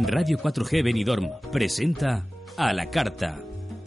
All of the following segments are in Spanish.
Radio 4G Benidorm presenta A la Carta,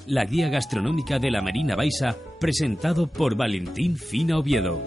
la guía gastronómica de la Marina Baixa, presentado por Valentín Fina Oviedo.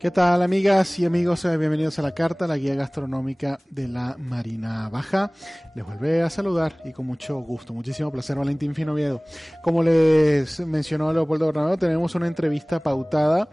¿Qué tal amigas y amigos? Eh, Bienvenidos a la carta, la guía gastronómica de la Marina Baja. Les vuelve a saludar y con mucho gusto, muchísimo placer Valentín Finoviedo. Como les mencionó Leopoldo Bernabéu, tenemos una entrevista pautada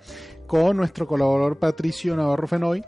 con nuestro colaborador Patricio Navarro Fenoy,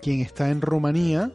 quien está en Rumanía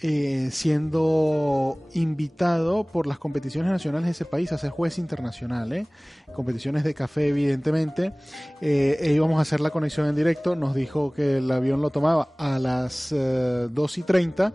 eh, siendo invitado por las competiciones nacionales de ese país a ser juez internacional, ¿eh? competiciones de café evidentemente. Eh, e íbamos a hacer la conexión en directo, nos dijo que el avión lo tomaba a las eh, 2 y 30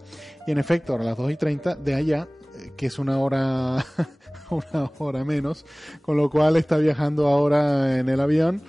y en efecto a las 2 y 30 de allá, eh, que es una hora, una hora menos, con lo cual está viajando ahora en el avión.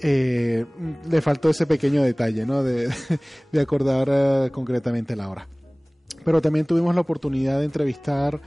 Eh, le faltó ese pequeño detalle, ¿no? De, acordar eh, concretamente la hora pero también tuvimos la oportunidad de entrevistar,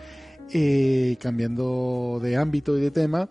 eh, cambiando de ámbito y de tema,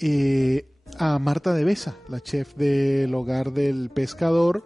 eh, a Marta de Besa, la chef del hogar del pescador,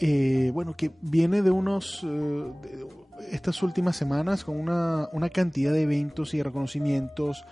eh, bueno, que viene de unos, eh, estas últimas semanas con una, una cantidad de eventos y reconocimientos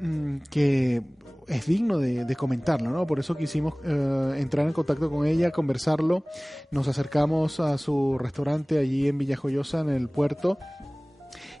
mm, que es digno de, comentarlo, ¿no? Por eso quisimos eh, entrar en contacto con ella, conversarlo. Nos acercamos a su restaurante allí en Villajoyosa, en el puerto.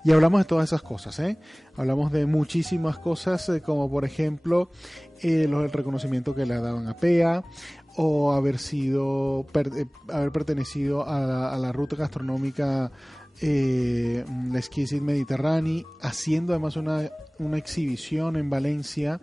Y hablamos de todas esas cosas, ¿eh? Hablamos de muchísimas cosas, eh, como por ejemplo eh, los, el reconocimiento que le daban a PEA, o haber sido, eh, haber pertenecido a la, ruta gastronómica eh, la Exquisite Mediterráneo, haciendo además una, una exhibición en Valencia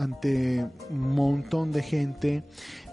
ante un montón de gente.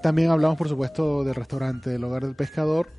También hablamos, por supuesto, del restaurante del Hogar del Pescador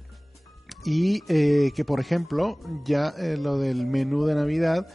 y eh, que, por ejemplo, ya eh, lo del menú de Navidad.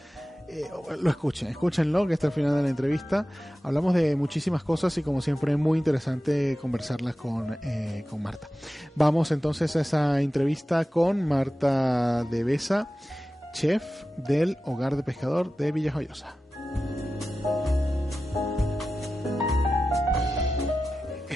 Eh, lo escuchen, escúchenlo, que está al final de la entrevista. Hablamos de muchísimas cosas y como siempre es muy interesante conversarlas con, eh, con Marta. Vamos entonces a esa entrevista con Marta de Besa, chef del Hogar de Pescador de Villajoyosa.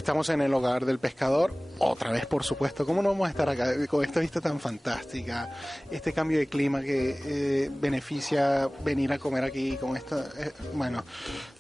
Estamos en el hogar del pescador, otra vez por supuesto. ¿Cómo no vamos a estar acá con esta vista tan fantástica? Este cambio de clima que eh, beneficia venir a comer aquí con esta... Eh, bueno,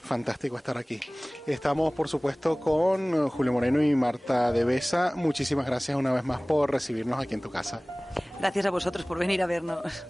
fantástico estar aquí. Estamos por supuesto con Julio Moreno y Marta de Besa. Muchísimas gracias una vez más por recibirnos aquí en tu casa. Gracias a vosotros por venir a vernos.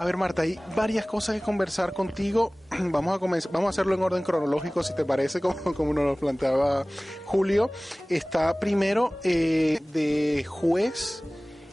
A ver, Marta, hay varias cosas que conversar contigo. Vamos a, comenzar, vamos a hacerlo en orden cronológico, si te parece, como, como nos lo planteaba Julio. Está primero eh, de juez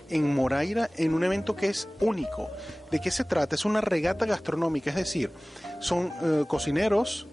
en Moraira en un evento que es único. ¿De qué se trata? Es una regata gastronómica, es decir, son eh, cocineros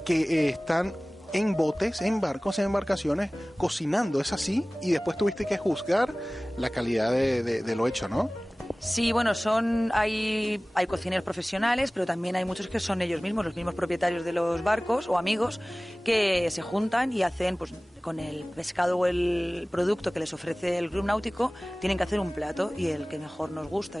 que eh, están en botes, en barcos, en embarcaciones, cocinando, es así, y después tuviste que juzgar la calidad de, de, de lo hecho, ¿no? Sí, bueno, son hay, hay cocineros profesionales, pero también hay muchos que son ellos mismos, los mismos propietarios de los barcos o amigos, que se juntan y hacen, pues con el pescado o el producto que les ofrece el club náutico, tienen que hacer un plato y el que mejor nos gusta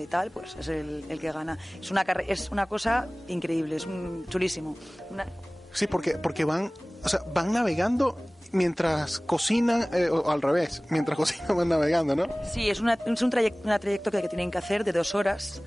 y tal, pues es el, el que gana. Es una, es una cosa increíble, es un, chulísimo. Una... Sí, porque, porque van, o sea, van navegando mientras cocinan, eh, o al revés, mientras cocinan van navegando, ¿no? Sí, es, una, es un trayecto, una trayectoria que tienen que hacer de dos horas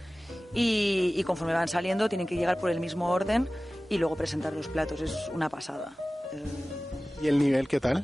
y, y, conforme van saliendo tienen que llegar por el mismo orden y luego presentar los platos. Es una pasada. ¿Y el nivel qué tal?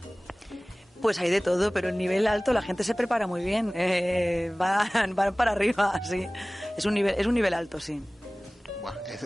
Pues hay de todo, pero el nivel alto la gente se prepara muy bien, eh, van, van para arriba, sí. Es un nivel, es un nivel alto, sí.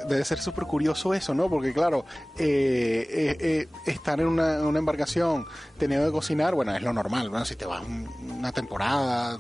Debe ser súper curioso eso, ¿no? Porque claro, eh, eh, eh, estar en una, embarcación teniendo que cocinar, bueno, es lo normal, ¿no? Si te vas una temporada,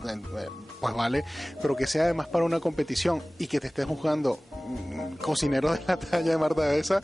pues vale, pero que sea además para una competición y que te estés jugando mm, cocinero de la talla de Marta de esa,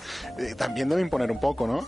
también debe imponer un poco, ¿no?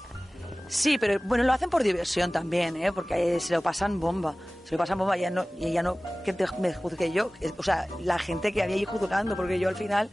Sí, pero bueno, lo hacen por diversión también, ¿eh? porque se lo pasan bomba. Se lo pasan bomba y no, y ya no que me juzgue yo. O sea, la gente que había ahí juzgando, porque yo al final,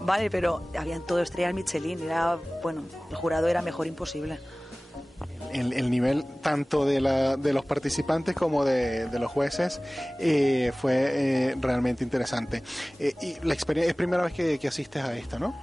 vale, pero habían todo estrellas Michelin. Era, bueno, el jurado era mejor imposible. El, nivel tanto de, la, de los participantes como de, los jueces eh, fue eh, realmente interesante. Eh, y la experiencia es primera vez que, que asistes a esta, ¿no?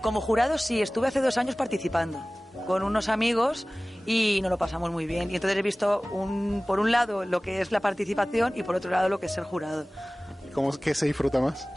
Como jurado sí, estuve hace dos años participando con unos amigos y nos lo pasamos muy bien. Y entonces he visto un, por un lado lo que es la participación y por otro lado lo que es el jurado. ¿Cómo que se disfruta más?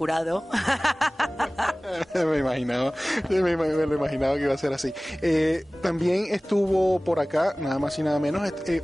Jurado. me imaginaba, me, lo imaginaba que iba a ser así. Eh, también estuvo por acá, nada más y nada menos, eh,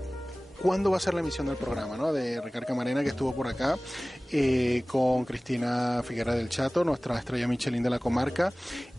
cuándo va a ser la emisión del programa, ¿no? De Ricardo Camarena, que estuvo por acá, eh, con Cristina Figuera del Chato, nuestra estrella Michelin de la comarca.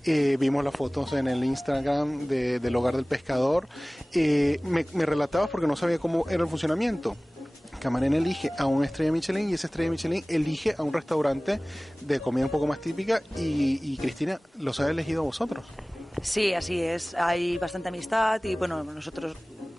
Eh, vimos las fotos en el Instagram del Hogar del Pescador. Eh, me, relatabas porque no sabía cómo era el funcionamiento. Camarena elige a una estrella Michelin y esa estrella Michelin elige a un restaurante de comida un poco más típica y, y Cristina los ha elegido a vosotros. Sí, así es. Hay bastante amistad y bueno, nosotros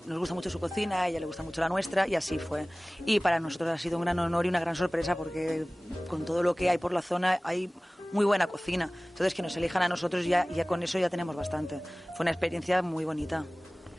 nos gusta mucho su cocina, a ella le gusta mucho la nuestra y así fue. Y para nosotros ha sido un gran honor y una gran sorpresa porque con todo lo que hay por la zona hay muy buena cocina. Entonces que nos elijan a nosotros ya, ya con eso ya tenemos bastante. Fue una experiencia muy bonita.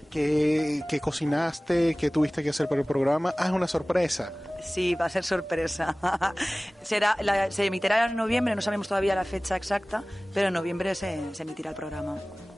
¿Qué, cocinaste? ¿Qué tuviste que hacer para el programa? Ah, es una sorpresa. Sí, va a ser sorpresa. Será, se emitirá en noviembre, no sabemos todavía la fecha exacta, pero en noviembre se, se emitirá el programa.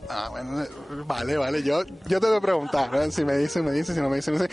Ah, bueno, vale, vale. Yo, yo te voy a preguntar, si me dicen, me dicen, si no me dicen, no sé.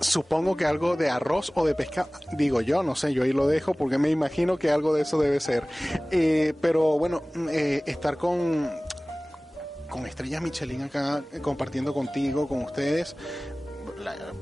Supongo que algo de arroz o de pescado, digo yo, no sé, yo ahí lo dejo porque me imagino que algo de eso debe ser. Eh, pero bueno, eh, estar con, con estrellas Michelin acá, eh, compartiendo contigo, con ustedes,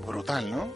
brutal, ¿no?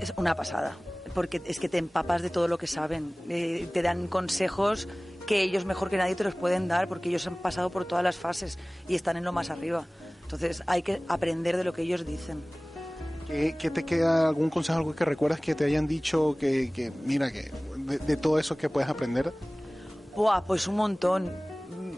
Es una pasada, porque es que te empapas de todo lo que saben, te dan consejos que ellos mejor que nadie te los pueden dar porque ellos han pasado por todas las fases y están en lo más arriba. Entonces hay que aprender de lo que ellos dicen. ¿Qué, te queda algún consejo, algo que recuerdas que te hayan dicho que, mira, que de, todo eso que puedes aprender? Buah, pues un montón,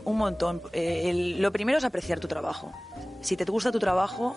un montón. Eh, lo primero es apreciar tu trabajo. Si te gusta tu trabajo,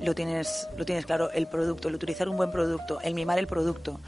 lo tienes, lo tienes claro, el producto, el utilizar un buen producto, el mimar el producto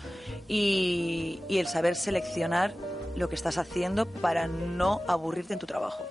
y, y el saber seleccionar lo que estás haciendo para no aburrirte en tu trabajo.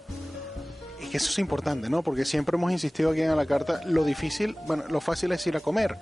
Es que eso es importante, ¿no? Porque siempre hemos insistido aquí en la carta, lo difícil, bueno, lo fácil es ir a comer,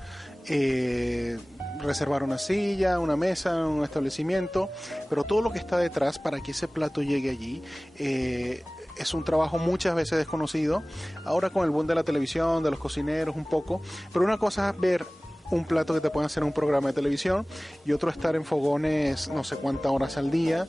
eh, reservar una silla, una mesa, un establecimiento, pero todo lo que está detrás para que ese plato llegue allí eh, es un trabajo muchas veces desconocido. Ahora con el boom de la televisión, de los cocineros un poco, pero una cosa es ver un plato que te pueden hacer en un programa de televisión y otro estar en fogones no sé cuántas horas al día,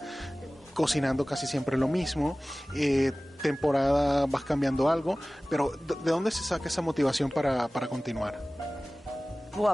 cocinando casi siempre lo mismo. Eh, temporada vas cambiando algo, pero ¿de dónde se saca esa motivación para, para continuar?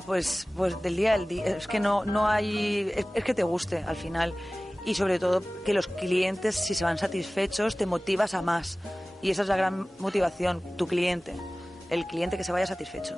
Pues, pues del día al día. Es que no, no hay. Es, que te guste al final. Y sobre todo que los clientes, si se van satisfechos, te motivas a más. Y esa es la gran motivación, tu cliente. El cliente que se vaya satisfecho.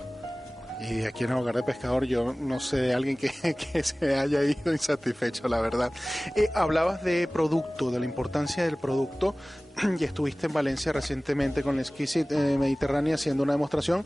Y aquí en el hogar de pescador yo no sé de alguien que, se haya ido insatisfecho, la verdad. Eh, hablabas de producto, de la importancia del producto, y estuviste en Valencia recientemente con la Exquisite eh, Mediterránea haciendo una demostración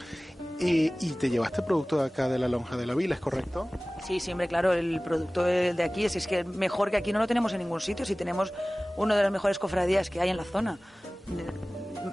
y, te llevaste producto de acá de la lonja de la vila, ¿es correcto? Sí, siempre, claro, el producto de aquí es, es que mejor que aquí no lo tenemos en ningún sitio, si tenemos una de las mejores cofradías que hay en la zona.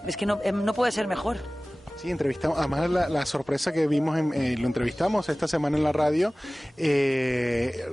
Es que no, em, no puede ser mejor. Sí, entrevistamos, además la, sorpresa que vimos, eh, lo entrevistamos esta semana en la radio, eh,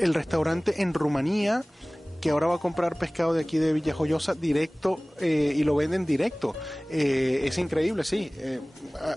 el restaurante en Rumanía que ahora va a comprar pescado de aquí de Villajoyosa directo eh, y lo venden directo. es increíble, sí.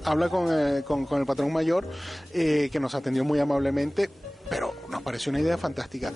habla con, con, con, el patrón mayor que nos atendió muy amablemente, pero nos pareció una idea fantástica.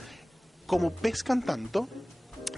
Como pescan tanto,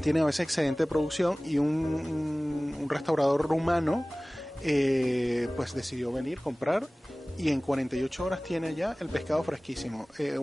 tiene a veces excedente de producción y un, un restaurador rumano eh, pues decidió venir, comprar y en 48 horas tiene ya el pescado fresquísimo. Eh,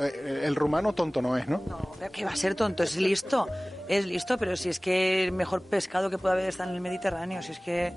eh, el rumano tonto no es, ¿no? No, que va a ser tonto, es listo, es listo, pero si es que el mejor pescado que puede haber está en el Mediterráneo, si es que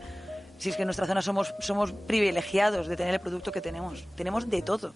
si es que en nuestra zona somos somos privilegiados de tener el producto que tenemos, tenemos de todo,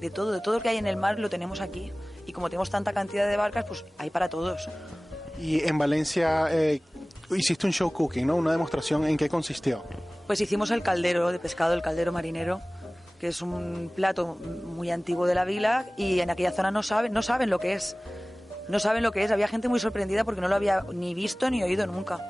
de todo, de todo lo que hay en el mar lo tenemos aquí y como tenemos tanta cantidad de barcas, pues hay para todos. Y en Valencia eh, hiciste un show cooking, ¿no? Una demostración, ¿en qué consistió? Pues hicimos el caldero de pescado, el caldero marinero, que es un plato muy antiguo de la vila y en aquella zona no saben, no saben lo que es. No saben lo que es. Había gente muy sorprendida porque no lo había ni visto ni oído nunca.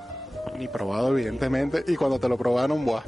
Ni probado, evidentemente. Y cuando te lo probaron, ¡buah!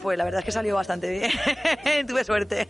Pues la verdad es que salió bastante bien. Tuve suerte.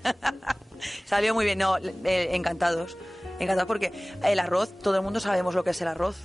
salió muy bien. No, eh, encantados. Encantados porque el arroz, todo el mundo sabemos lo que es el arroz.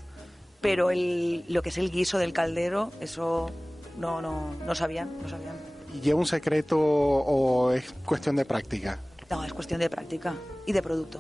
Pero el, lo que es el guiso del caldero, eso no, no, no sabían, no sabían. ¿Y lleva un secreto o es cuestión de práctica? No, es cuestión de práctica y de producto.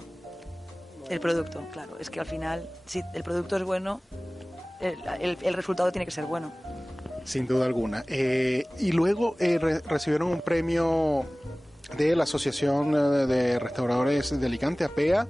El producto, claro. Es que al final, si el producto es bueno, el, el, resultado tiene que ser bueno. Sin duda alguna. Eh, y luego eh, recibieron un premio de la Asociación eh, de Restauradores de Alicante, APEA.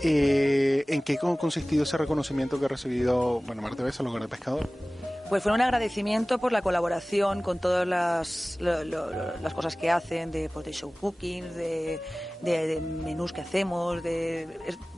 ¿En qué ha consistido ese reconocimiento que ha recibido bueno, Marte Besa, lugar de pescador? Pues fue un agradecimiento por la colaboración con todas las, las cosas que hacen, de, pues, show cooking, de, menús que hacemos, de,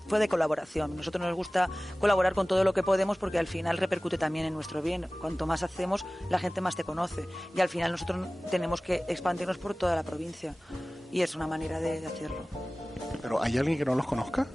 fue de colaboración. Nosotros nos gusta colaborar con todo lo que podemos porque al final repercute también en nuestro bien. Cuanto más hacemos, la gente más te conoce. Y al final nosotros tenemos que expandirnos por toda la provincia. Y es una manera de, de hacerlo. ¿Pero hay alguien que no los conozca?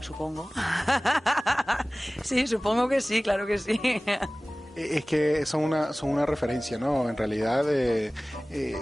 Supongo. sí, supongo que sí, claro que sí. Eh, es que son una, son una referencia, ¿no? En realidad, eh, eh,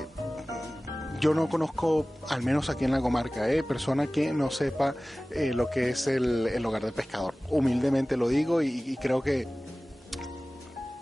yo no conozco, al menos aquí en la comarca, eh, persona que no sepa lo que es el, hogar del pescador. Humildemente lo digo y, creo que,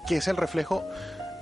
que es el reflejo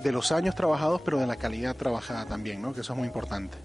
de los años trabajados, pero de la calidad trabajada también, ¿no? Que eso es muy importante.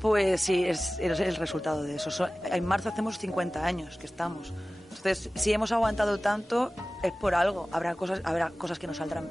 Pues sí, es, es el resultado de eso. En marzo hacemos 50 años que estamos. Entonces, si hemos aguantado tanto, es por algo. Habrá cosas, habrá cosas que nos saldrán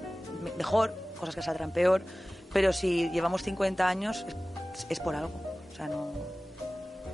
mejor, cosas que saldrán peor, pero si llevamos 50 años, es, por algo. O sea, no...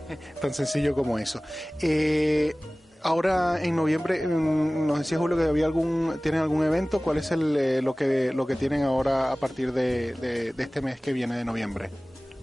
Tan sencillo como eso. Eh, ahora en noviembre, mm, nos decía Julio que había algún, tienen algún evento. ¿Cuál es el, eh, lo, que, lo que tienen ahora a partir de, de, este mes que viene de noviembre?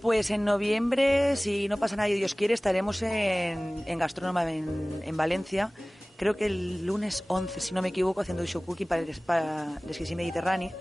Pues en noviembre, si no pasa nada y Dios quiere, estaremos en, en Gastrónoma en, en Valencia creo que el lunes 11, si no me equivoco, haciendo un show cookie para el, para el Mediterráneo.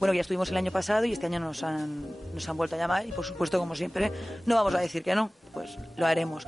Bueno, ya estuvimos el año pasado y este año nos han, nos han vuelto a llamar y por supuesto, como siempre, no vamos a decir que no, pues lo haremos.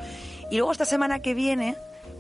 Y luego esta semana que viene,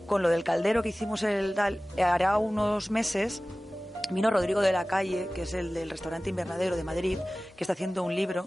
con lo del caldero que hicimos el tal, hará unos meses, vino Rodrigo de la Calle, que es el del restaurante Invernadero de Madrid, que está haciendo un libro.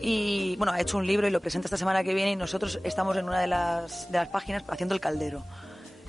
Y bueno, ha hecho un libro y lo presenta esta semana que viene y nosotros estamos en una de las, de las páginas haciendo el caldero.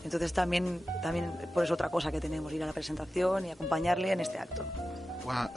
Entonces también, también por eso otra cosa que tenemos, ir a la presentación y acompañarle en este acto.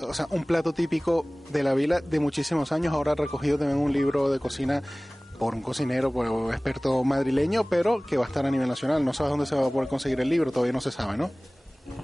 O sea, un plato típico de la vila de muchísimos años, ahora recogido también un libro de cocina por un cocinero, por un experto madrileño, pero que va a estar a nivel nacional. No sabes dónde se va a poder conseguir el libro, todavía no se sabe, ¿no?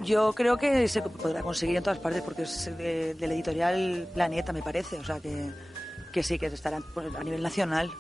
Yo creo que se podrá conseguir en todas partes porque es de, del editorial Planeta, me parece. O sea que, que sí, que estará pues, a nivel nacional.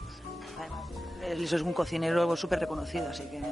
eso es un cocinero súper reconocido, así que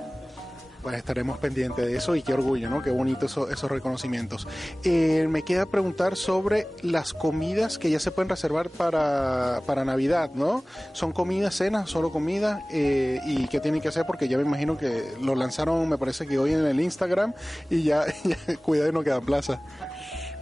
pues estaremos pendientes de eso y qué orgullo, ¿no? Qué bonito esos reconocimientos. Eh, me queda preguntar sobre las comidas que ya se pueden reservar para, para Navidad, ¿no? ¿Son comidas, cenas, solo comida? Eh, ¿Y qué tienen que hacer? Porque ya me imagino que lo lanzaron, me parece que hoy en el Instagram y ya, cuidado y no queda plaza.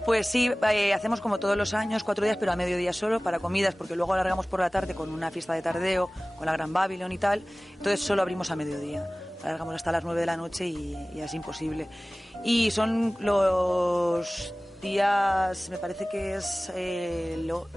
Pues sí, eh, hacemos como todos los años, cuatro días, pero a mediodía solo para comidas, porque luego alargamos por la tarde con una fiesta de tardeo, con la Gran Babylon y tal. Entonces solo abrimos a mediodía alargamos hasta las 9 de la noche y, es imposible. Y son los días, me parece que es eh, lo,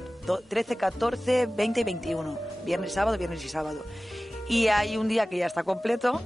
13, 14, 20 y 21, viernes, sábado, viernes y sábado. Y hay un día que ya está completo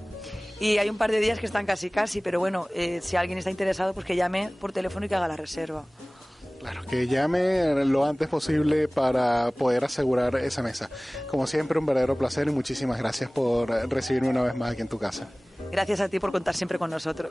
y hay un par de días que están casi casi, pero bueno, eh, si alguien está interesado, pues que llame por teléfono y que haga la reserva. Claro, que llame lo antes posible para poder asegurar esa mesa. Como siempre, un verdadero placer y muchísimas gracias por recibirme una vez más aquí en tu casa. Gracias a ti por contar siempre con nosotros.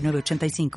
906985.